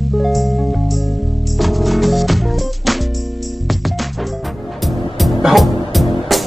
Oh,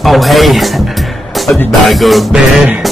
oh hey, I just about to go to bed.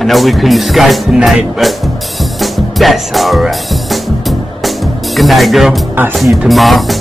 I know we couldn't Skype tonight, but that's alright. Good night, girl. I'll see you tomorrow.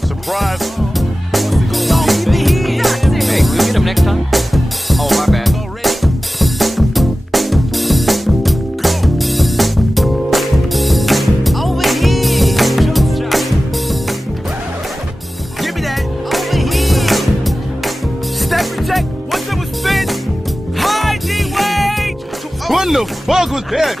What the fuck was that?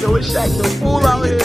Yo, it's Shaq the fool out here.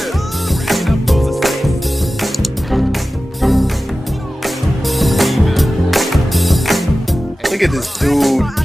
Look at this dude.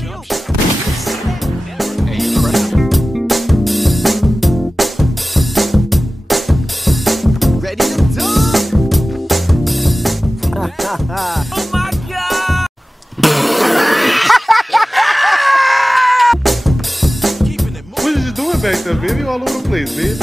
All over the place, baby.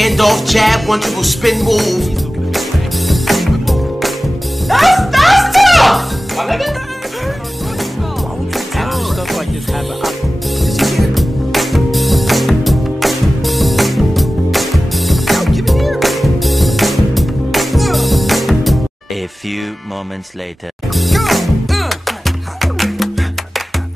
End off jab, one triple spin move. Stuff like this happen. A few moments later. He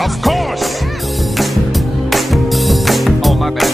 Of course. Oh, my bad.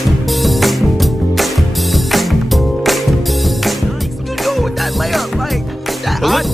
What you doing with that layup? Like, that it.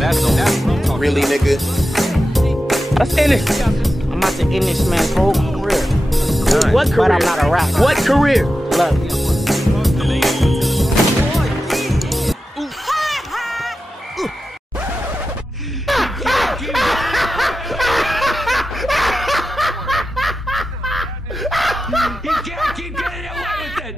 That's. That's talking. Really, nigga? Let's end this. I'm about to end this man's whole career. What But I'm not a rapper. What career? Look,